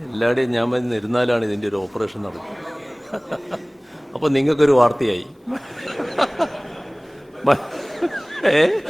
എല്ലാവരുടെയും ഞാൻ വന്ന് ഇരുന്നാലാണ് ഇതിന്റെ ഒരു ഓപ്പറേഷൻ നടക്കുന്നത് അപ്പോൾ നിങ്ങൾക്കൊരു വാർത്തയായി. ഏ?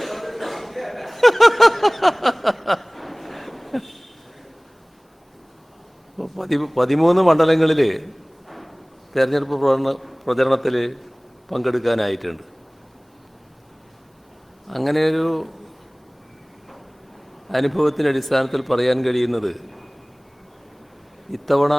പതി പതിമൂന്ന് മണ്ഡലങ്ങളിൽ തെരഞ്ഞെടുപ്പ് പ്രചരണ പ്രചരണത്തിൽ പങ്കെടുക്കാനായിട്ടുണ്ട്. അങ്ങനെയൊരു അനുഭവത്തിന്റെ അടിസ്ഥാനത്തിൽ പറയാൻ കഴിയുന്നത് ഇത്തവണ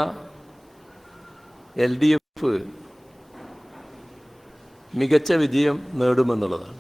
എൽ ഡി എഫ് മികച്ച വിജയം നേടുമെന്നുള്ളതാണ്.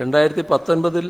രണ്ടായിരത്തി പത്തൊൻപതിൽ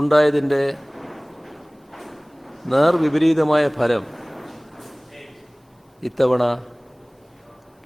ഉണ്ടായതിന്റെ നേർവിപരീതമായ ഫലം ഇത്തവണ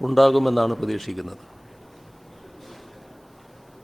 ഉണ്ടാകുമെന്നാണ് പ്രതീക്ഷിക്കുന്നത്.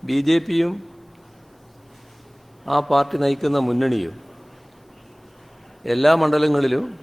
ബി ജെ പിയും ആ പാർട്ടി നയിക്കുന്ന മുന്നണിയും എല്ലാ മണ്ഡലങ്ങളിലും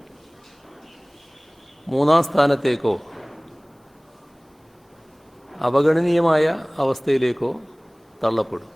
മൂന്നാം സ്ഥാനത്തേക്കോ അവഗണനീയമായ അവസ്ഥയിലേക്കോ തള്ളപ്പെടും.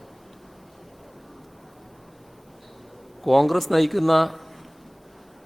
കോൺഗ്രസ് നയിക്കുന്ന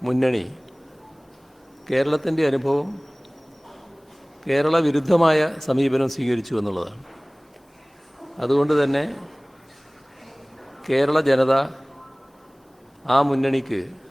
മുന്നണി കേരളത്തിന്റെ അനുഭവം കേരള വിരുദ്ധമായ സമീപനം സ്വീകരിച്ചു എന്നുള്ളതാണ്. അതുകൊണ്ട് തന്നെ കേരള ജനത ആ മുന്നണിക്ക്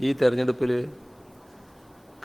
ഈ തെരഞ്ഞെടുപ്പിൽ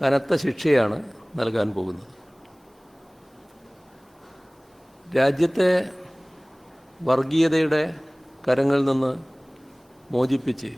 കനത്ത ശിക്ഷയാണ് നൽകാൻ പോകുന്നത്. രാജ്യത്തെ വർഗീയതയുടെ കരങ്ങളിൽ നിന്ന് മോചിപ്പിച്ച്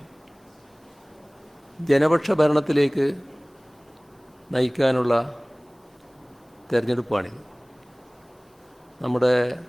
ജനപക്ഷ ഭരണത്തിലേക്ക് നയിക്കാനുള്ള തെരഞ്ഞെടുപ്പാണിത്. നമ്മുടെ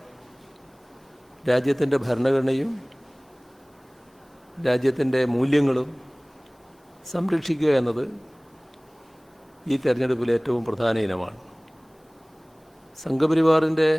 രാജ്യത്തിന്റെ ഭരണഘടനയും രാജ്യത്തിന്റെ മൂല്യങ്ങളും സംരക്ഷിക്കുക എന്നത് ഈ തെരഞ്ഞെടുപ്പിലെ ഏറ്റവും പ്രധാന ഇനമാണ്. സംഘപരിവാറിന്റെ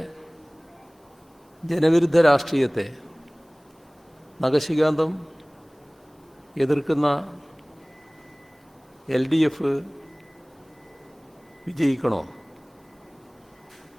ജനവിരുദ്ധ രാഷ്ട്രീയത്തെ നഖശികാന്തം എതിർക്കുന്ന എൽ ഡി എഫ് വിജയിക്കണോ?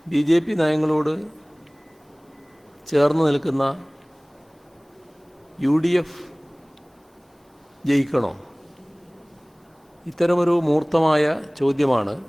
ബി ജെ പി നയങ്ങളോട് ചേർന്ന് നിൽക്കുന്ന യു ഡി എഫ് ജയിക്കണോ? ഇത്തരമൊരു മൂർത്തമായ ചോദ്യമാണ്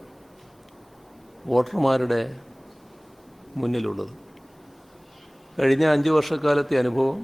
വോട്ടർമാരുടെ മുന്നിലുള്ളത്. കഴിഞ്ഞ അഞ്ച് വർഷക്കാലത്തെ അനുഭവം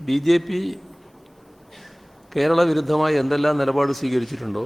ബി ജെ പി കേരള വിരുദ്ധമായി എന്തെല്ലാം നിലപാട് സ്വീകരിച്ചിട്ടുണ്ടോ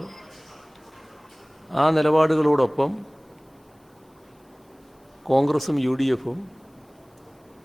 ആ നിലപാടുകളോടൊപ്പം കോൺഗ്രസും യു ഡി എഫും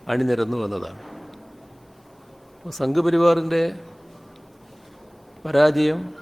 അണിനിരന്നു എന്നതാണ്. സംഘപരിവാറിന്റെ പരാജയം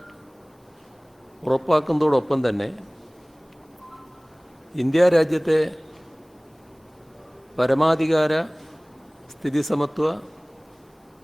ഉറപ്പാക്കുന്നതോടൊപ്പം തന്നെ ഇന്ത്യ രാജ്യത്തെ പരമാധികാര സ്ഥിതിസമത്വ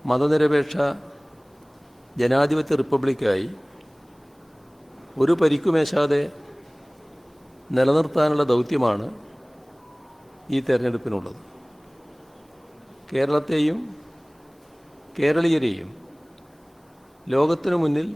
മതനിരപേക്ഷ ജനാധിപത്യ റിപ്പബ്ലിക്കായി ഒരു പരിക്കുമേശാതെ നിലനിർത്താനുള്ള ദൗത്യമാണ് ഈ തെരഞ്ഞെടുപ്പിനുള്ളത്. കേരളത്തെയും കേരളീയരെയും ലോകത്തിനു മുന്നിൽ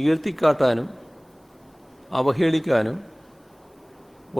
ഇകഴ്ത്തിക്കാട്ടാനും അവഹേളിക്കാനും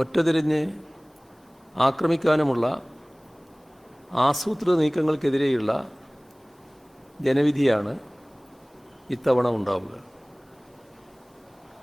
ഒറ്റതിരിഞ്ഞ് ആക്രമിക്കാനുമുള്ള ആസൂത്രിത നീക്കങ്ങൾക്കെതിരെയുള്ള ജനവിധിയാണ് ഇത്തവണ ഉണ്ടാവുക.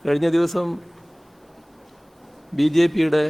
കഴിഞ്ഞ ദിവസം ബി ജെ പിയുടെ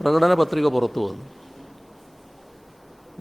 പ്രകടന പത്രിക പുറത്തു വന്നു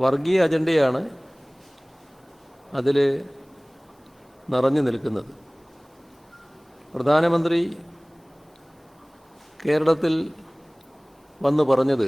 വർഗീയ അജണ്ടയാണ് അതിൽ നിറഞ്ഞു നിൽക്കുന്നത്. പ്രധാനമന്ത്രി കേരളത്തിൽ വന്ന് പറഞ്ഞത്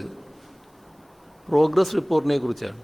പ്രോഗ്രസ് റിപ്പോർട്ടിനെ കുറിച്ചാണ്.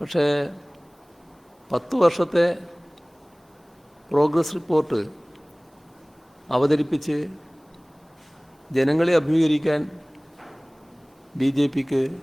പക്ഷേ പത്ത് വർഷത്തെ പ്രോഗ്രസ് റിപ്പോർട്ട് അവതരിപ്പിച്ച് ജനങ്ങളെ അഭിമുഖീകരിക്കാൻ ബി ജെ പിക്ക്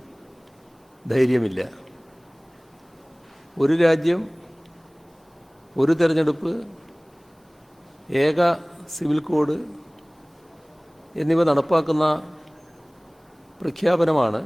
ധൈര്യമില്ല. ഒരു രാജ്യം ഒരു തിരഞ്ഞെടുപ്പ് ഏക സിവിൽ കോഡ് എന്നിവ നടപ്പാക്കുന്ന പ്രഖ്യാപനമാണ്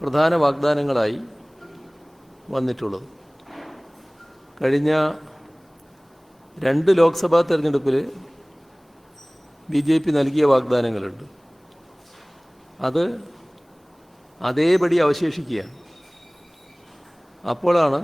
പ്രധാന വാഗ്ദാനങ്ങളായി വന്നിട്ടുള്ളത്. കഴിഞ്ഞ രണ്ട് ലോക്സഭാ തെരഞ്ഞെടുപ്പിൽ ബി ജെ പി നൽകിയ വാഗ്ദാനങ്ങളുണ്ട്. അത് അതേപടി അവശേഷിക്കുകയാണ്. അപ്പോഴാണ്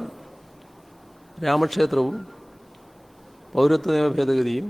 രാമക്ഷേത്രവും പൗരത്വ നിയമ ഭേദഗതിയും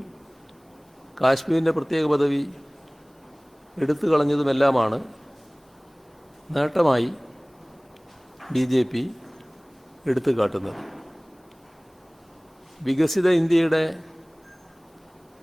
കാശ്മീരിന്റെ പ്രത്യേക പദവി എടുത്തു കളഞ്ഞതുമെല്ലാമാണ് നേട്ടമായി ബി ജെ പി എടുത്തു കാട്ടുന്നത്. വികസിത ഇന്ത്യയുടെ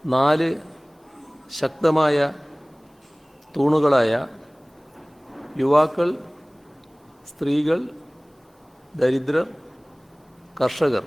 നാല് ശക്തമായ തൂണുകളായ യുവാക്കൾ സ്ത്രീകൾ ദരിദ്രർ കർഷകർ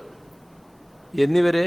എന്നിവരെ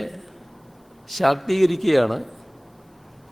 ശാക്തീകരിക്കുകയാണ്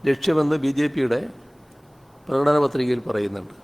ലക്ഷ്യമെന്ന് ബി ജെ പിയുടെ പ്രകടന പത്രികയിൽ പറയുന്നുണ്ട്.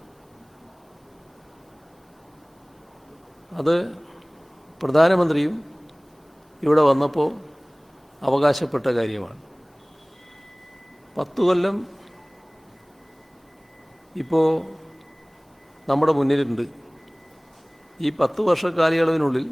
അത് പ്രധാനമന്ത്രിയും ഇവിടെ വന്നപ്പോൾ അവകാശപ്പെട്ട കാര്യമാണ്. പത്തു കൊല്ലം ഇപ്പോൾ നമ്മുടെ മുന്നിലുണ്ട്. ഈ പത്ത് വർഷ കാലയളവിനുള്ളിൽ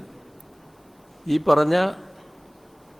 ഈ പറഞ്ഞ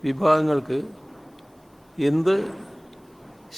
വിഭാഗങ്ങൾക്ക് എന്ത്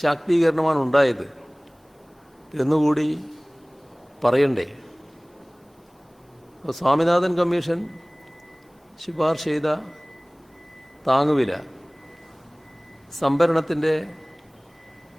ശാക്തീകരണമാണ് ഉണ്ടായത് എന്നുകൂടി പറയണ്ടേ? സ്വാമിനാഥൻ കമ്മീഷൻ ശുപാർശ ചെയ്ത താങ്ങുവില സംഭരണത്തിന്റെ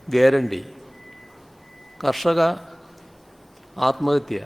ഗ്യാരണ്ടി കർഷക ആത്മഹത്യ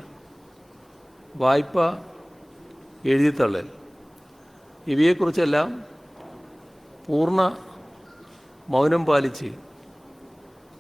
വായ്പ എഴുതിത്തള്ളൽ. ഇവയെക്കുറിച്ചെല്ലാം പൂർണ മൗനം പാലിച്ച്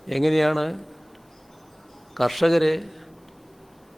എങ്ങനെയാണ് കർഷകരെ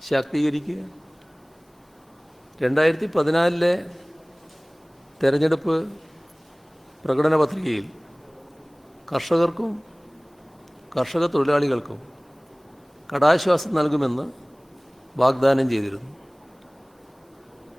ശാക്തീകരിക്കുക? രണ്ടായിരത്തി പതിനാലിലെ തെരഞ്ഞെടുപ്പ് പ്രകടന പത്രികയിൽ കർഷകർക്കും കർഷക തൊഴിലാളികൾക്കും കടാശ്വാസം നൽകുമെന്ന് വാഗ്ദാനം ചെയ്തിരുന്നു.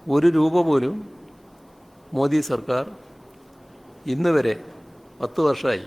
ഒരു രൂപ പോലും മോദി സർക്കാർ ഇന്ന് വരെ പത്ത് വർഷമായി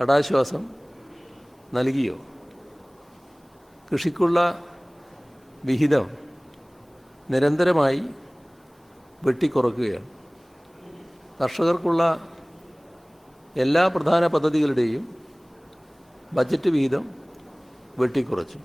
കടാശ്വാസം നൽകിയോ? കൃഷിക്കുള്ള വിഹിതം നിരന്തരമായി വെട്ടിക്കുറക്കുകയാണ്. കർഷകർക്കുള്ള എല്ലാ പ്രധാന പദ്ധതികളുടെയും ബജറ്റ് വിഹിതം വെട്ടിക്കുറച്ചു.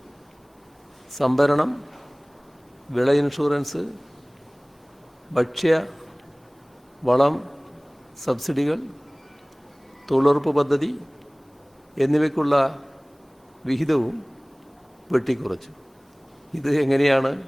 സംഭരണം വിള ഇൻഷുറൻസ് ഭക്ഷ്യ വളം സബ്സിഡികൾ തൊഴിലുറപ്പ് പദ്ധതി എന്നിവയ്ക്കുള്ള വിഹിതവും വെട്ടിക്കുറച്ചു. ഇത് എങ്ങനെയാണ്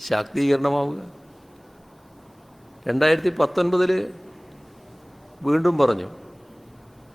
ശാക്തീകരണമാവുക? രണ്ടായിരത്തി പത്തൊൻപതിൽ വീണ്ടും പറഞ്ഞു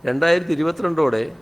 രണ്ടായിരത്തി ഇരുപത്തിരണ്ടോടെ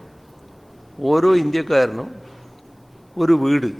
ഓരോ ഇന്ത്യക്കാരനും ഒരു വീട്.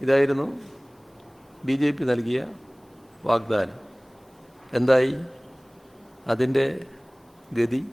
ഇതായിരുന്നു ബി ജെ പി നൽകിയ വാഗ്ദാനം. എന്തായി? അതിന്റെ ഗതി?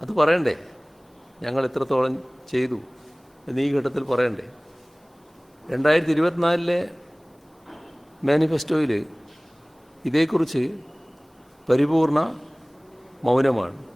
അത് പറയണ്ടേ? ഞങ്ങൾ എത്രത്തോളം ചെയ്തു? എന്ന് ഈ ഘട്ടത്തിൽ പറയണ്ടേ? രണ്ടായിരത്തി ഇരുപത്തിനാലിലെ മാനിഫെസ്റ്റോയിൽ ഇതേക്കുറിച്ച് പരിപൂർണ മൗനമാണ്.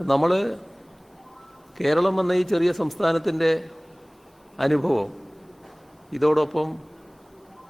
നമ്മൾ കേരളം എന്ന ഈ ചെറിയ സംസ്ഥാനത്തിന്റെ അനുഭവം ഇതോടൊപ്പം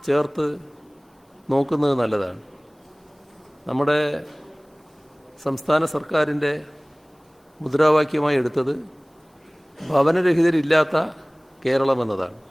ചേർത്ത് നോക്കുന്നത് നല്ലതാണ്. നമ്മുടെ സംസ്ഥാന സർക്കാരിന്റെ മുദ്രാവാക്യമായി എടുത്തത് ഭവനരഹിതരില്ലാത്ത കേരളം എന്നതാണ്.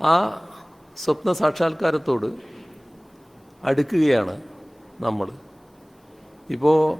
ആ സ്വപ്ന സാക്ഷാത്കാരത്തോട് അടുക്കുകയാണ് നമ്മൾ. ഇപ്പോൾ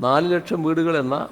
നാല് ലക്ഷം വീടുകൾ എന്ന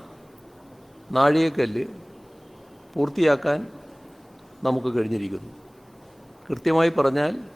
നാഴികക്കല്ല് പൂർത്തിയാക്കാൻ നമുക്ക് കഴിഞ്ഞിരിക്കുന്നു. കൃത്യമായി പറഞ്ഞാൽ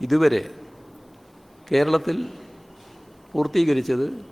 ഇതുവരെ കേരളത്തിൽ പൂർത്തീകരിച്ചത്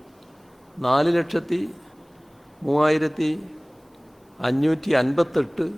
നാല് ലക്ഷത്തി മൂവായിരത്തി അഞ്ഞൂറ്റി അൻപത്തെട്ട്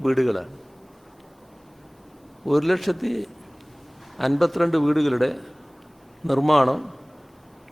വീടുകളാണ്. ഒരു ലക്ഷത്തി അൻപത്തിരണ്ട് വീടുകളുടെ നിർമ്മാണം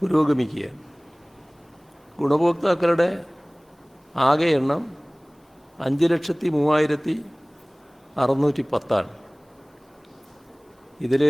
പുരോഗമിക്കുകയാണ്. ഗുണഭോക്താക്കളുടെ ആകെ എണ്ണം അഞ്ച് ലക്ഷത്തി മൂവായിരത്തി അറുന്നൂറ്റി പത്താണ്. ഇതിൽ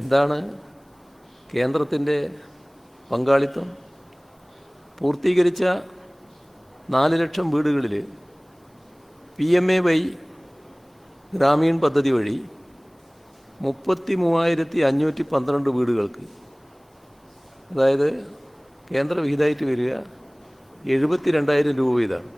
എന്താണ് കേന്ദ്രത്തിന്റെ പങ്കാളിത്തം? പൂർത്തീകരിച്ച നാല് ലക്ഷം വീടുകളിൽ P M A Y Gramin പദ്ധതി വഴി മുപ്പത്തി മൂവായിരത്തി അഞ്ഞൂറ്റി പന്ത്രണ്ട് വീടുകൾക്ക് അതായത് കേന്ദ്ര വിഹിതമായിട്ട് വരിക എഴുപത്തി രണ്ടായിരം രൂപ വീതമാണ്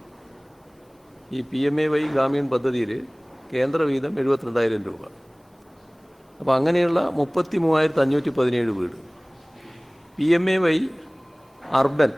ഈ P M A Y Gramin പദ്ധതിയിൽ കേന്ദ്ര വീതം എഴുപത്തിരണ്ടായിരം രൂപ. അപ്പോൾ അങ്ങനെയുള്ള മുപ്പത്തി മൂവായിരത്തി അഞ്ഞൂറ്റി പതിനേഴ് വീട്. P M A Y urban.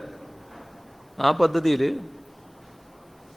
ആ പദ്ധതിയിൽ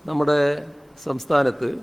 നമ്മുടെ സംസ്ഥാനത്ത്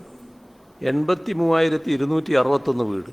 എൺപത്തി മൂവായിരത്തി ഇരുന്നൂറ്റി അറുപത്തൊന്ന് വീട്.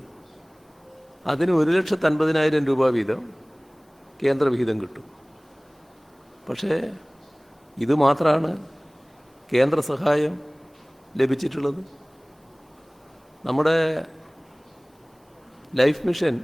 അതിന് ഒരു ലക്ഷത്തി അൻപതിനായിരം രൂപ വീതം കേന്ദ്ര വിഹിതം കിട്ടും. പക്ഷേ ഇത് മാത്രമാണ് കേന്ദ്ര സഹായം ലഭിച്ചിട്ടുള്ളത്. നമ്മുടെ ലൈഫ് മിഷൻ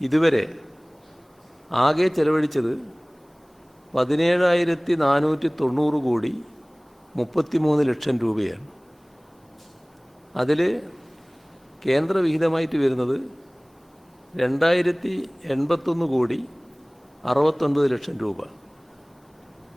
ഇതുവരെ ആകെ ചെലവഴിച്ചത് പതിനേഴായിരത്തി നാനൂറ്റി തൊണ്ണൂറ് കോടി മുപ്പത്തിമൂന്ന് ലക്ഷം രൂപയാണ്. അതിൽ കേന്ദ്രവിഹിതമായിട്ട് വരുന്നത് രണ്ടായിരത്തി എൺപത്തൊന്ന് കോടി അറുപത്തൊൻപത് ലക്ഷം രൂപ.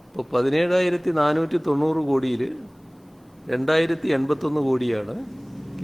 ഇപ്പോൾ പതിനേഴായിരത്തി നാനൂറ്റി തൊണ്ണൂറ് കോടിയിൽ രണ്ടായിരത്തി എൺപത്തൊന്ന് കോടിയാണ്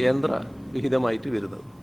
കേന്ദ്ര വിഹിതമായിട്ട് വരുന്നത്.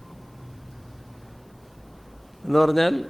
എന്ന് പറഞ്ഞാൽ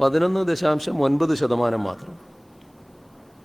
പതിനൊന്ന് ദശാംശം ഒൻപത് ശതമാനം മാത്രം.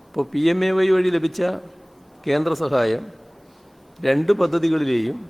ഇപ്പോൾ പി എം എ വൈ വഴി ലഭിച്ച കേന്ദ്ര സഹായം രണ്ട് പദ്ധതികളിലെയും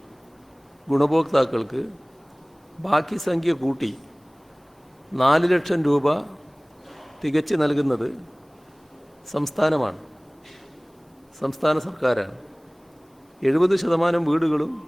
ഗുണഭോക്താക്കൾക്ക് ബാക്കി സംഖ്യ കൂട്ടി നാല് ലക്ഷം രൂപ തികച്ച് നൽകുന്നത് സംസ്ഥാനമാണ്. സംസ്ഥാന സർക്കാരാണ്. എഴുപത് ശതമാനം വീടുകളും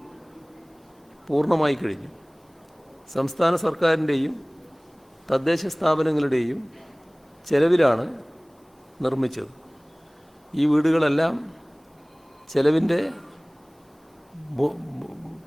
പൂർണമായി കഴിഞ്ഞു. സംസ്ഥാന സർക്കാരിന്റെയും തദ്ദേശ സ്ഥാപനങ്ങളുടെയും ചെലവിലാണ് നിർമ്മിച്ചത്. ഈ വീടുകളെല്ലാം ചെലവിന്റെ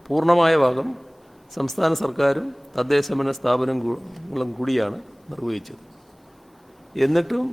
പൂർണമായ ഭാഗം സംസ്ഥാന സർക്കാരും തദ്ദേശ ഭരണ സ്ഥാപനങ്ങളും കൂടിയാണ് നിർവഹിച്ചത്. എന്നിട്ടും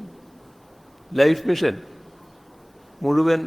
ലൈഫ് മിഷൻ മുഴുവൻ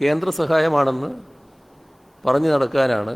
കേന്ദ്ര സഹായമാണെന്ന് പറഞ്ഞു നടക്കാനാണ്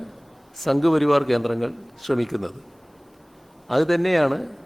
സംഘപരിവാർ കേന്ദ്രങ്ങൾ ശ്രമിക്കുന്നത്. അത് തന്നെയാണ്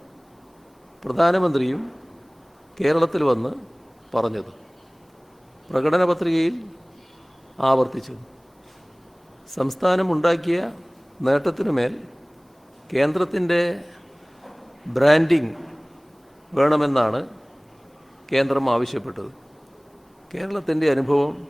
പ്രധാനമന്ത്രിയും കേരളത്തിൽ വന്ന് പറഞ്ഞത്. പ്രകടന പത്രികയിൽ ആവർത്തിച്ചു. സംസ്ഥാനമുണ്ടാക്കിയ നേട്ടത്തിനുമേൽ കേന്ദ്രത്തിന്റെ ബ്രാൻഡിങ് വേണമെന്നാണ് കേന്ദ്രം ആവശ്യപ്പെട്ടത്. കേരളത്തിന്റെ അനുഭവം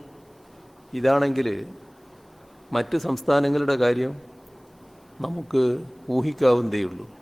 ഇതാണെങ്കിൽ മറ്റ് സംസ്ഥാനങ്ങളുടെ കാര്യം നമുക്ക് ഊഹിക്കാവുന്നതേയുള്ളൂ.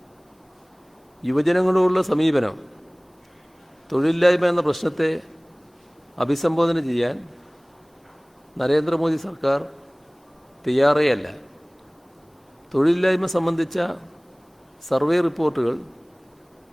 യുവജനങ്ങളോടുള്ള സമീപനം തൊഴിലില്ലായ്മ എന്ന പ്രശ്നത്തെ അഭിസംബോധന ചെയ്യാൻ നരേന്ദ്രമോദി സർക്കാർ തയ്യാറേ അല്ല തൊഴിലില്ലായ്മ സംബന്ധിച്ച സർവേ റിപ്പോർട്ടുകൾ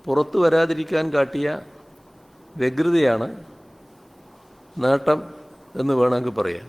പുറത്തു വരാതിരിക്കാൻ കാട്ടിയ വ്യഗ്രതയാണ് നേട്ടം എന്ന് വേണമെങ്കിൽ പറയാം.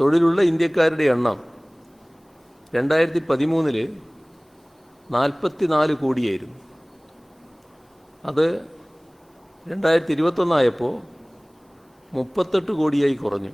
തൊഴിലുള്ള ഇന്ത്യക്കാരുടെ എണ്ണം രണ്ടായിരത്തി പതിമൂന്നിൽ നാൽപ്പത്തി നാല് കോടിയായിരുന്നു. അത് രണ്ടായിരത്തി ഇരുപത്തൊന്നായപ്പോൾ മുപ്പത്തെട്ട് കോടിയായി കുറഞ്ഞു.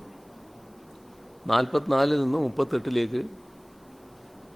നാൽപ്പത്തിനാലിൽ നിന്ന് മുപ്പത്തെട്ടിലേക്ക്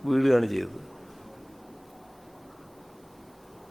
വീഴുകയാണ് ചെയ്തത്.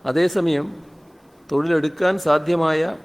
അതേസമയം തൊഴിലെടുക്കാൻ സാധ്യമായ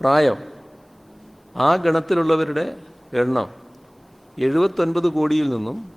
പ്രായം ആ ഗണത്തിലുള്ളവരുടെ എണ്ണം എഴുപത്തൊൻപത് കോടിയിൽ നിന്നും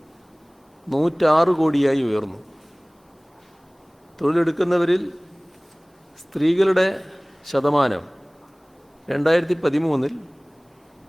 നൂറ്റാറ് കോടിയായി ഉയർന്നു. തൊഴിലെടുക്കുന്നവരിൽ സ്ത്രീകളുടെ ശതമാനം രണ്ടായിരത്തി പതിമൂന്നിൽ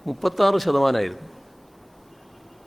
മുപ്പത്താറ് ശതമാനമായിരുന്നു.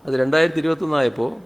അത് രണ്ടായിരത്തി ഇരുപത്തൊന്നായപ്പോൾ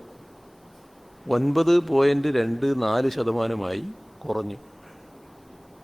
ഒൻപത് പോയിന്റ് രണ്ട് നാല് ശതമാനമായി കുറഞ്ഞു.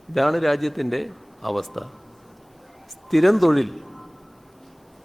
ഇതാണ് രാജ്യത്തിന്റെ അവസ്ഥ. സ്ഥിരം തൊഴിൽ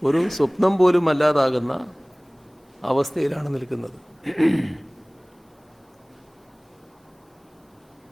ഒരു സ്വപ്നം പോലും അല്ലാതാകുന്ന അവസ്ഥയിലാണ് നിൽക്കുന്നത്.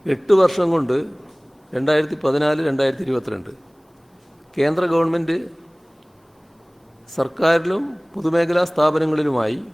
എട്ട് വർഷം കൊണ്ട് രണ്ടായിരത്തി പതിനാല് രണ്ടായിരത്തി ഇരുപത്തിരണ്ട്. കേന്ദ്ര ഗവൺമെന്റ് സർക്കാരിലും പൊതുമേഖലാ സ്ഥാപനങ്ങളിലുമായി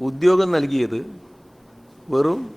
ഉദ്യോഗം നൽകിയത് വെറും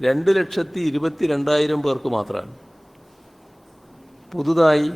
രണ്ട് ലക്ഷത്തി ഇരുപത്തി രണ്ടായിരം പേർക്ക് മാത്രമാണ്. പുതുതായി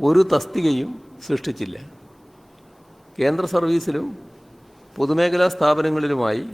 ഒരു തസ്തികയും സൃഷ്ടിച്ചില്ല. കേന്ദ്ര സർവീസിലും പൊതുമേഖലാ സ്ഥാപനങ്ങളിലുമായി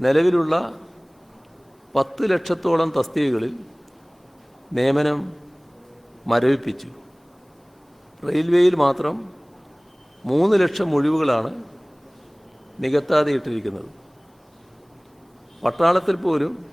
നിലവിലുള്ള പത്ത് ലക്ഷത്തോളം തസ്തികകളിൽ നിയമനം മരവിപ്പിച്ചു. റെയിൽവേയിൽ മാത്രം മൂന്ന് ലക്ഷം ഒഴിവുകളാണ് നികത്താതെ ഇട്ടിരിക്കുന്നത്. പട്ടാളത്തിൽ പോലും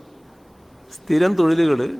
സ്ഥിരം തൊഴിലുകൾ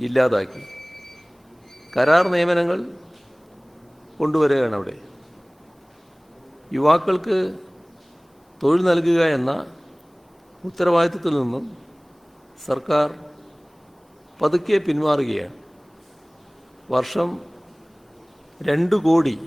ഇല്ലാതാക്കി. കരാർ നിയമനങ്ങൾ കൊണ്ടുവരികയാണ് അവിടെ. യുവാക്കൾക്ക് തൊഴിൽ നൽകുക എന്ന ഉത്തരവാദിത്വത്തിൽ നിന്നും സർക്കാർ പതുക്കെ പിന്മാറുകയാണ് വർഷം രണ്ട് കോടി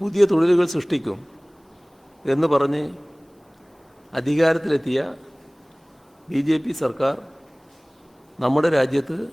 പുതിയ തൊഴിലുകൾ സൃഷ്ടിക്കും എന്ന് പറഞ്ഞ് അധികാരത്തിലെത്തിയ ബി ജെ പി സർക്കാർ നമ്മുടെ രാജ്യത്ത്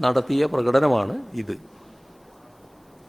നടത്തിയ പ്രകടനമാണ് ഇത്.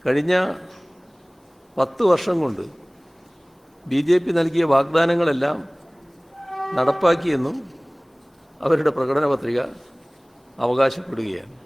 കഴിഞ്ഞ പത്ത് വർഷം കൊണ്ട് ബി ജെ പി നൽകിയ വാഗ്ദാനങ്ങളെല്ലാം നടപ്പാക്കിയെന്നും അവരുടെ പ്രകടന പത്രിക അവകാശപ്പെടുകയാണ്.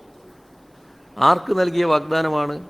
ആർക്ക് നൽകിയ വാഗ്ദാനമാണ്?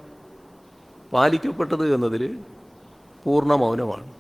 പാലിക്കപ്പെട്ടത് എന്നതിൽ പൂർണ മൗനമാണ്.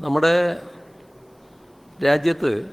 നമ്മുടെ രാജ്യത്ത്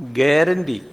ഗ്യാരണ്ടി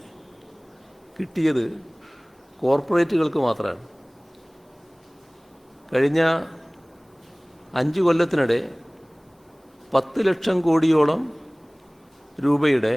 കിട്ടിയത് കോർപ്പറേറ്റുകൾക്ക് മാത്രമാണ്. കഴിഞ്ഞ അഞ്ച് കൊല്ലത്തിനിടെ പത്ത് ലക്ഷം കോടിയോളം രൂപയുടെ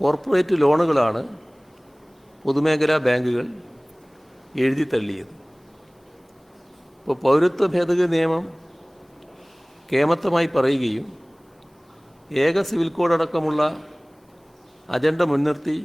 കോർപ്പറേറ്റ് ലോണുകളാണ് പൊതുമേഖലാ ബാങ്കുകൾ എഴുതി തള്ളിയത്. ഇപ്പോൾ പൗരത്വ ഭേദഗതി നിയമം കേമത്തമായി പറയുകയും ഏക സിവിൽ കോഡ് അടക്കമുള്ള അജണ്ട മുൻനിർത്തി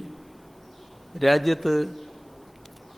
രാജ്യത്ത്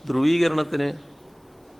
ധ്രുവീകരണത്തിന്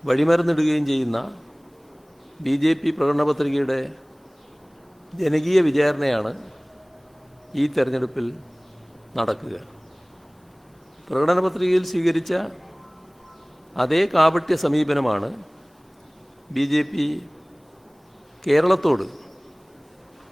വഴിമരുന്നിടുകയും ചെയ്യുന്ന ബി ജെ പി പ്രകടന പത്രികയുടെ ജനകീയ വിചാരണയാണ് ഈ തെരഞ്ഞെടുപ്പിൽ നടക്കുക. പ്രകടന പത്രികയിൽ സ്വീകരിച്ച അതേ കാപട്യ സമീപനമാണ് ബി ജെ പി കേരളത്തോട്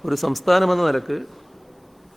ഒരു സംസ്ഥാനമെന്ന നിലയ്ക്ക്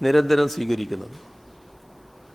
നിരന്തരം സ്വീകരിക്കുന്നത്.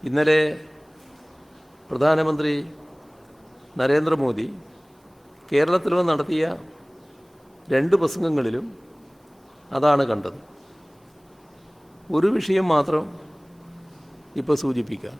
ഇന്നലെ പ്രധാനമന്ത്രി നരേന്ദ്രമോദി കേരളത്തിൽ നടത്തിയ രണ്ട് പ്രസംഗങ്ങളിലും അതാണ് കണ്ടത്. ഒരു വിഷയം മാത്രം ഇപ്പോൾ സൂചിപ്പിക്കാം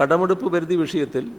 കടമെടുപ്പ് പരിധി വിഷയത്തിൽ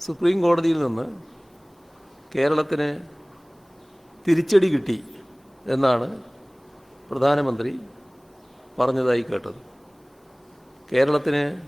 സുപ്രീം കോടതിയിൽ നിന്ന് കേരളത്തിന് തിരിച്ചടി കിട്ടി എന്നാണ് പ്രധാനമന്ത്രി പറഞ്ഞതായി കേട്ടത്. കേരളത്തിന്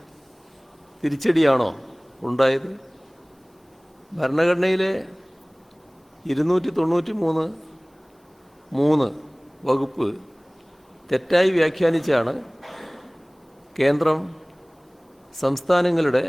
തിരിച്ചടിയാണോ ഉണ്ടായത്? ഭരണഘടനയിലെ ഇരുന്നൂറ്റി തൊണ്ണൂറ്റി മൂന്ന് മൂന്ന് വകുപ്പ് തെറ്റായി വ്യാഖ്യാനിച്ചാണ് കേന്ദ്രം സംസ്ഥാനങ്ങളുടെ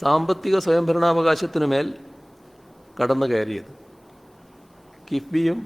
സാമ്പത്തിക സ്വയംഭരണാവകാശത്തിനുമേൽ കടന്നു കയറിയത്. കിഫ്ബിയും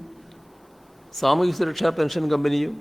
സാമൂഹ്യ സുരക്ഷാ പെൻഷൻ കമ്പനിയും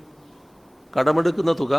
കടമെടുക്കുന്ന തുക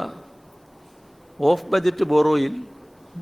ഓഫ് ബജറ്റ് ബോറോയിൽ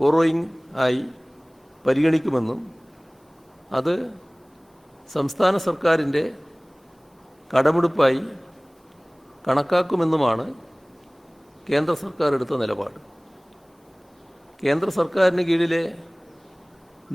ബോറോയിങ് ആയി പരിഗണിക്കുമെന്നും അത് സംസ്ഥാന സർക്കാരിന്റെ കടമെടുപ്പായി കണക്കാക്കുമെന്നുമാണ് കേന്ദ്ര സർക്കാർ എടുത്ത നിലപാട്. കേന്ദ്ര സർക്കാരിന് കീഴിലെ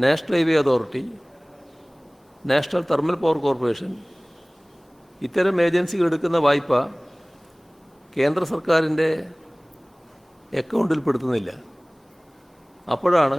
national highway authority national thermal power corporation ഇത്തരം ഏജൻസികൾ എടുക്കുന്ന വായ്പ കേന്ദ്ര സർക്കാരിന്റെ അക്കൗണ്ടിൽ പെടുത്തുന്നില്ല. അപ്പോഴാണ്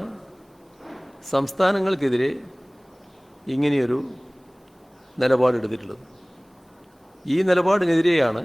സംസ്ഥാനങ്ങൾക്കെതിരെ ഇങ്ങനെയൊരു നിലപാടെടുത്തിട്ടുള്ളത് ഈ നിലപാടിനെതിരെയാണ്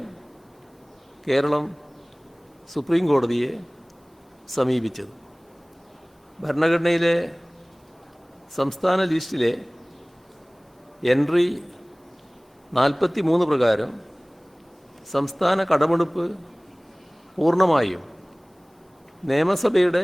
കേരളം സുപ്രീം കോടതിയെ സമീപിച്ചത്. ഭരണഘടനയിലെ സംസ്ഥാന ലിസ്റ്റിലെ എൻട്രി നാൽപ്പത്തി മൂന്ന് പ്രകാരം സംസ്ഥാന കടമെടുപ്പ് പൂർണമായും നിയമസഭയുടെ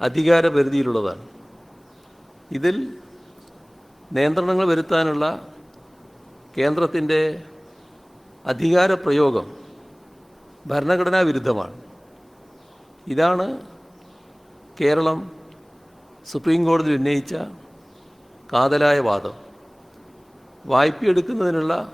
അധികാര പരിധിയിലുള്ളതാണ് ഇതിൽ നിയന്ത്രണങ്ങൾ വരുത്താനുള്ള കേന്ദ്രത്തിന്റെ അധികാര പ്രയോഗം ഭരണഘടനാ വിരുദ്ധമാണ്. ഇതാണ് കേരളം സുപ്രീം കോടതിയിൽ ഉന്നയിച്ച കാതലായ വാദം. വായ്പയെടുക്കുന്നതിനുള്ള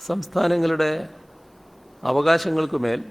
സംസ്ഥാനങ്ങളുടെ അവകാശങ്ങൾക്കുമേൽ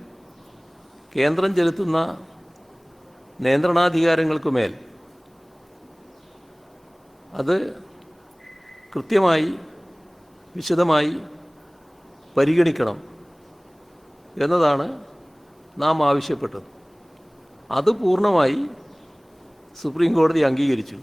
കേന്ദ്രം ചെലുത്തുന്ന നിയന്ത്രണാധികാരങ്ങൾക്കുമേൽ അത് കൃത്യമായി വിശദമായി പരിഗണിക്കണം. എന്നതാണ് നാം ആവശ്യപ്പെട്ടത്. അത് പൂർണമായി സുപ്രീം കോടതി അംഗീകരിച്ചു.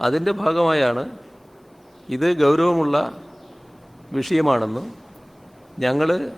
അതിന്റെ ഭാഗമായാണ് ഇത് ഗൗരവമുള്ള വിഷയമാണെന്നും ഞങ്ങൾ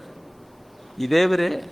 ഇതേവരെ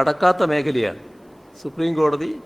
കടക്കാത്ത മേഖലയാണ്. സുപ്രീം കോടതി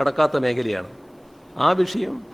കടക്കാത്ത മേഖലയാണ്. ആ വിഷയം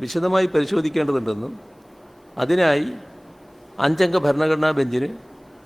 വിശദമായി പരിശോധിക്കേണ്ടതുണ്ടെന്നും അതിനായി അഞ്ചംഗ ഭരണഘടനാ ബെഞ്ചിന്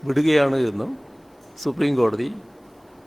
വിടുകയാണ് എന്നും സുപ്രീം കോടതി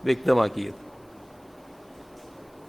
വ്യക്തമാക്കിയത്.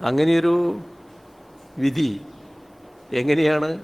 അങ്ങനെയൊരു വിധി എങ്ങനെയാണ്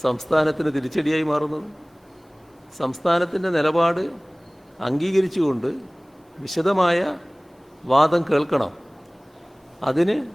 സംസ്ഥാനത്തിന് തിരിച്ചടിയായി മാറുന്നത്? സംസ്ഥാനത്തിന്റെ നിലപാട് അംഗീകരിച്ചുകൊണ്ട് വിശദമായ വാദം കേൾക്കണം. അതിന്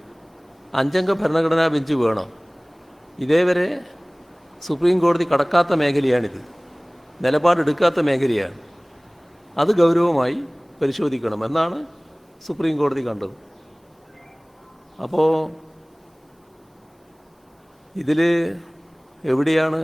അഞ്ചംഗ ഭരണഘടനാ ബെഞ്ച് വേണം. ഇതേവരെ സുപ്രീം കോടതി കടക്കാത്ത മേഖലയാണിത്. നിലപാടെടുക്കാത്ത മേഖലയാണ്. അത് ഗൗരവമായി പരിശോധിക്കണം എന്നാണ് സുപ്രീം കോടതി കണ്ടത്. അപ്പോൾ ഇതിൽ എവിടെയാണ്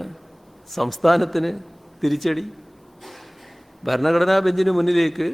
സംസ്ഥാനത്തിന് തിരിച്ചടി? ഭരണഘടനാ ബെഞ്ചിന് മുന്നിലേക്ക്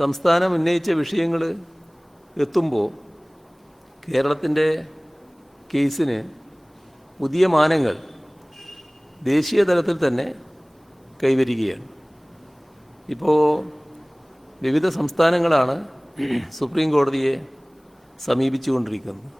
സംസ്ഥാനം ഉന്നയിച്ച വിഷയങ്ങൾ എത്തുമ്പോൾ കേരളത്തിന്റെ കേസിന് പുതിയ മാനങ്ങൾ ദേശീയ തലത്തിൽ തന്നെ കൈവരികയാണ്. ഇപ്പോൾ വിവിധ സംസ്ഥാനങ്ങളാണ് സുപ്രീം കോടതിയെ സമീപിച്ചുകൊണ്ടിരിക്കുന്നത്.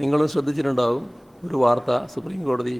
നിങ്ങളും ശ്രദ്ധിച്ചിട്ടുണ്ടാവും ഒരു വാർത്ത സുപ്രീം കോടതി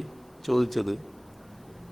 ചോദിച്ചത്.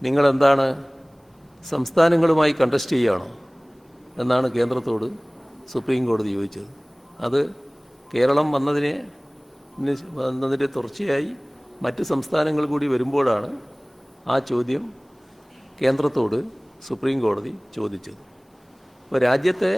നിങ്ങളെന്താണ് സംസ്ഥാനങ്ങളുമായി കണ്ടസ്റ്റ് ചെയ്യുകയാണോ എന്നാണ് കേന്ദ്രത്തോട് സുപ്രീം കോടതി ചോദിച്ചത്. അത് കേരളം വന്നതിനെ വന്നതിന്റെ തുടർച്ചയായി മറ്റ് സംസ്ഥാനങ്ങൾ കൂടി വരുമ്പോഴാണ് ആ ചോദ്യം കേന്ദ്രത്തോട് സുപ്രീം കോടതി ചോദിച്ചത്. അപ്പോൾ രാജ്യത്തെ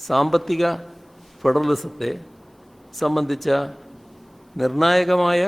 സാമ്പത്തിക ഫെഡറലിസത്തെ സംബന്ധിച്ച നിർണായകമായ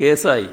കേസായി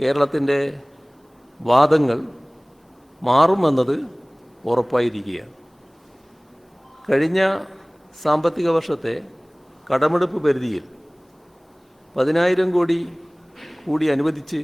കേരളത്തിന്റെ വാദങ്ങൾ മാറുമെന്നത് ഉറപ്പായിരിക്കുകയാണ്. കഴിഞ്ഞ സാമ്പത്തിക വർഷത്തെ കടമെടുപ്പ് പരിധിയിൽ പതിനായിരം കോടി കൂടി അനുവദിച്ച്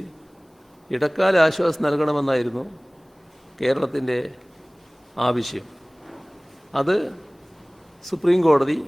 ഇടക്കാല ആശ്വാസം നൽകണമെന്നായിരുന്നു കേരളത്തിന്റെ ആവശ്യം അത് സുപ്രീം കോടതി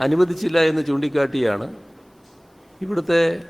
അനുവദിച്ചില്ല എന്ന് ചൂണ്ടിക്കാട്ടിയാണ് ഇവിടുത്തെ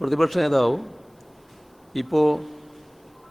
പ്രതിപക്ഷ നേതാവും ഇപ്പോൾ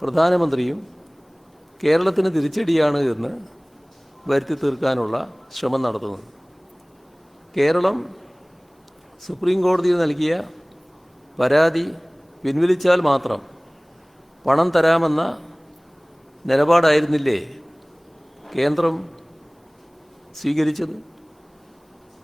പ്രധാനമന്ത്രിയും കേരളത്തിന് തിരിച്ചടിയാണ് എന്ന് വരുത്തി തീർക്കാനുള്ള ശ്രമം നടത്തുന്നത്. കേരളം സുപ്രീം കോടതിയിൽ നൽകിയ പരാതി പിൻവലിച്ചാൽ മാത്രം പണം തരാമെന്ന നിലപാടായിരുന്നില്ലേ? കേന്ദ്രം സ്വീകരിച്ചത്.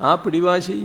ആ പിടിവാശി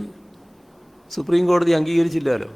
സുപ്രീം കോടതി അംഗീകരിച്ചില്ലല്ലോ.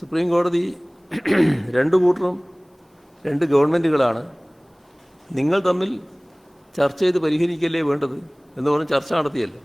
സുപ്രീം കോടതി രണ്ട് കൂട്ടറും രണ്ട് ഗവൺമെന്റുകളാണ് നിങ്ങൾ തമ്മിൽ ചർച്ച ചെയ്ത് പരിഹരിക്കല്ലേ വേണ്ടത് എന്ന് പറഞ്ഞ് ചർച്ച നടത്തിയല്ലോ?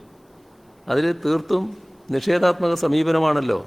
അതിൽ തീർത്തും നിഷേധാത്മക സമീപനമാണല്ലോ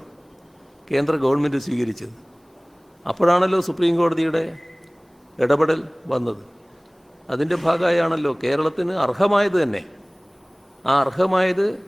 കേന്ദ്ര ഗവൺമെന്റ് സ്വീകരിച്ചത്. അപ്പോഴാണല്ലോ സുപ്രീം കോടതിയുടെ ഇടപെടൽ വന്നത്. അതിന്റെ ഭാഗമായാണല്ലോ കേരളത്തിന് അർഹമായത് തന്നെ. ആ അർഹമായത്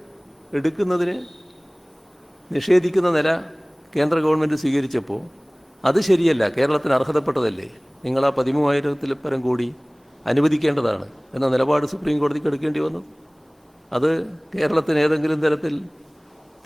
എടുക്കുന്നതിന് നിഷേധിക്കുന്ന നില കേന്ദ്ര ഗവൺമെന്റ് സ്വീകരിച്ചപ്പോൾ അത് ശരിയല്ല കേരളത്തിന് അർഹതപ്പെട്ടതല്ലേ. നിങ്ങൾ ആ പതിമൂവായിരത്തിൽ പരം കൂടി അനുവദിക്കേണ്ടതാണ് എന്ന നിലപാട് സുപ്രീം കോടതിക്ക് എടുക്കേണ്ടി വന്നു. അത് കേരളത്തിന് ഏതെങ്കിലും തരത്തിൽ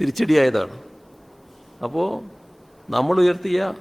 തിരിച്ചടിയായതാണ്. അപ്പോൾ നമ്മൾ ഉയർത്തിയ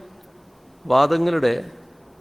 വാദങ്ങളുടെ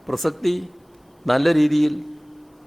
പ്രസക്തി നല്ല രീതിയിൽ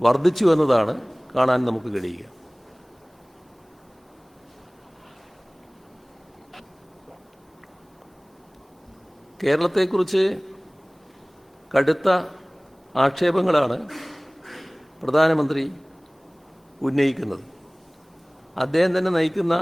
വർദ്ധിച്ചു എന്നതാണ് കാണാൻ നമുക്ക് കഴിയുക. കേരളത്തെക്കുറിച്ച് കടുത്ത ആക്ഷേപങ്ങളാണ് പ്രധാനമന്ത്രി ഉന്നയിക്കുന്നത്. അദ്ദേഹം തന്നെ നയിക്കുന്ന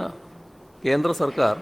കേന്ദ്ര സർക്കാർ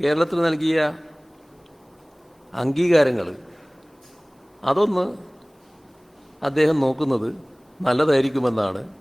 കേരളത്തിന് നൽകിയ അംഗീകാരങ്ങൾ അതൊന്ന് അദ്ദേഹം നോക്കുന്നത് നല്ലതായിരിക്കുമെന്നാണ്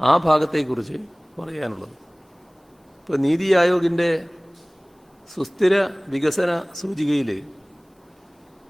ആ ഭാഗത്തെക്കുറിച്ച് പറയാനുള്ളത്. ഇപ്പോൾ നീതി ആയോഗിന്റെ സുസ്ഥിര വികസന സൂചികയിൽ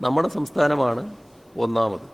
നമ്മുടെ സംസ്ഥാനമാണ് ഒന്നാമത്.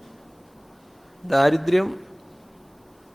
ദാരിദ്ര്യം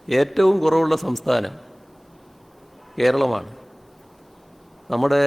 ഏറ്റവും കുറവുള്ള സംസ്ഥാനം കേരളമാണ്. നമ്മുടെ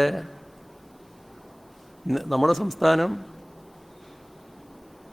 നമ്മുടെ സംസ്ഥാനം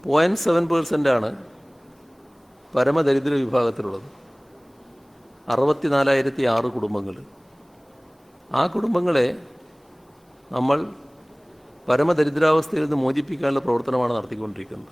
പോയിന്റ് സെവൻ പേഴ്സന്റാണ് പരമദരിദ്ര വിഭാഗത്തിലുള്ളത്. അറുപത്തിനാലായിരത്തി ആറ് കുടുംബങ്ങൾ ആ കുടുംബങ്ങളെ നമ്മൾ പരമദരിദ്രാവസ്ഥയിൽ നിന്ന് മോചിപ്പിക്കാനുള്ള പ്രവർത്തനമാണ് നടത്തിക്കൊണ്ടിരിക്കുന്നത്.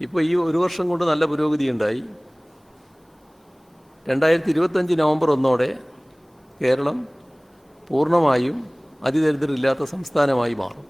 ഇപ്പോൾ ഈ ഒരു വർഷം കൊണ്ട് നല്ല പുരോഗതി ഉണ്ടായി. രണ്ടായിരത്തി ഇരുപത്തഞ്ച് നവംബർ ഒന്നോടെ കേരളം പൂർണമായും അതിദരിദ്രരില്ലാത്ത സംസ്ഥാനമായി മാറും.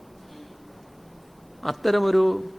അത്തരമൊരു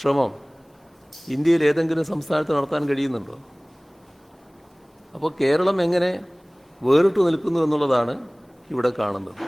ശ്രമം ഇന്ത്യയിൽ ഏതെങ്കിലും സംസ്ഥാനത്ത് നടത്താൻ കഴിയുന്നുണ്ടോ? അപ്പോൾ കേരളം എങ്ങനെ വേറിട്ട് നിൽക്കുന്നു എന്നുള്ളതാണ് ഇവിടെ കാണുന്നത്.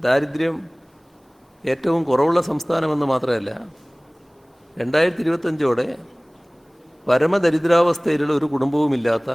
ദാരിദ്ര്യം ഏറ്റവും കുറവുള്ള സംസ്ഥാനമെന്ന് മാത്രമല്ല രണ്ടായിരത്തി ഇരുപത്തഞ്ചോടെ പരമദരിദ്രാവസ്ഥയിലുള്ള ഒരു കുടുംബവുമില്ലാത്ത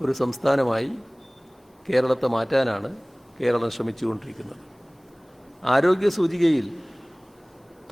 ഒരു സംസ്ഥാനമായി കേരളത്തെ മാറ്റാനാണ് കേരളം ശ്രമിച്ചുകൊണ്ടിരിക്കുന്നത്. ആരോഗ്യ സൂചികയിൽ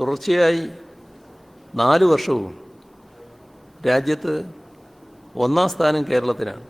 തുടർച്ചയായി നാല് വർഷവും രാജ്യത്ത് ഒന്നാം സ്ഥാനം കേരളത്തിനാണ്.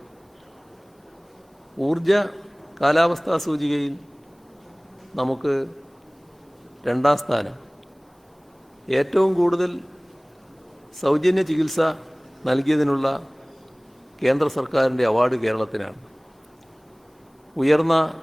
ഊർജ കാലാവസ്ഥാ സൂചികയിൽ നമുക്ക് രണ്ടാം സ്ഥാനം. ഏറ്റവും കൂടുതൽ സൗജന്യ ചികിത്സ നൽകിയതിനുള്ള കേന്ദ്ര സർക്കാരിന്റെ അവാർഡ് കേരളത്തിനാണ്. ഉയർന്ന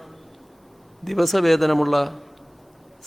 ദിവസവേതനമുള്ള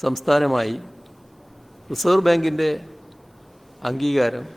സംസ്ഥാനമായി റിസർവ് ബാങ്കിന്റെ അംഗീകാരം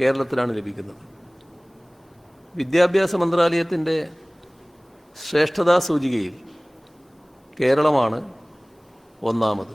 കേരളത്തിലാണ് ലഭിക്കുന്നത്. വിദ്യാഭ്യാസ മന്ത്രാലയത്തിന്റെ ശ്രേഷ്ഠതാ സൂചികയിൽ കേരളമാണ് ഒന്നാമത്.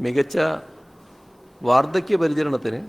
മികച്ച വാർദ്ധക്യ പരിചരണത്തിന്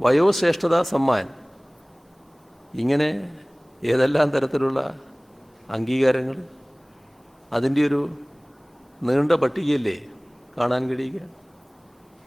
വയോശ്രേഷ്ഠതാ സമ്മാൻ ഇങ്ങനെ ഏതെല്ലാം തരത്തിലുള്ള അംഗീകാരങ്ങൾ അതിന്റെ ഒരു നീണ്ട പട്ടികയല്ലേ കാണാൻ കഴിയുക?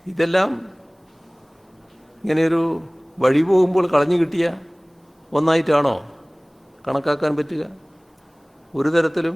ഇതെല്ലാം ഇങ്ങനെയൊരു വഴി പോകുമ്പോൾ കളഞ്ഞു കിട്ടിയ ഒന്നായിട്ടാണോ കണക്കാക്കാൻ പറ്റുക? ഒരു തരത്തിലും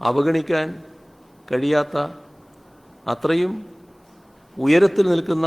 അവഗണിക്കാൻ കഴിയാത്ത അത്രയും ഉയരത്തിൽ നിൽക്കുന്ന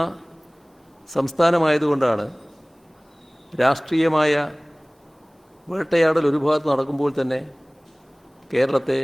സംസ്ഥാനമായതുകൊണ്ടാണ് രാഷ്ട്രീയമായ വേട്ടയാടൽ ഒരു ഭാഗത്ത് നടക്കുമ്പോൾ തന്നെ കേരളത്തെ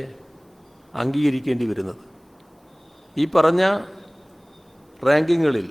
അംഗീകരിക്കേണ്ടി വരുന്നത്. ഈ പറഞ്ഞ റാങ്കിങ്ങുകളിൽ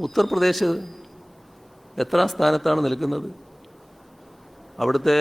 ഉത്തർപ്രദേശ് എത്ര സ്ഥാനത്താണ് നിൽക്കുന്നത്? അവിടുത്തെ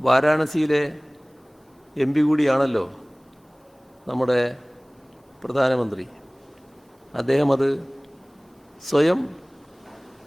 വാരാണസിയിലെ എം പി കൂടിയാണല്ലോ നമ്മുടെ പ്രധാനമന്ത്രി. അദ്ദേഹം അത് സ്വയം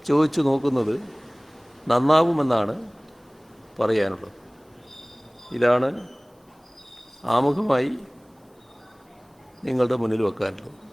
ചോദിച്ചു നോക്കുന്നത് നന്നാവുമെന്നാണ് പറയാനുള്ളത്. ഇതാണ് ആമുഖമായി നിങ്ങളുടെ മുന്നിൽ വെക്കാനുള്ളത്.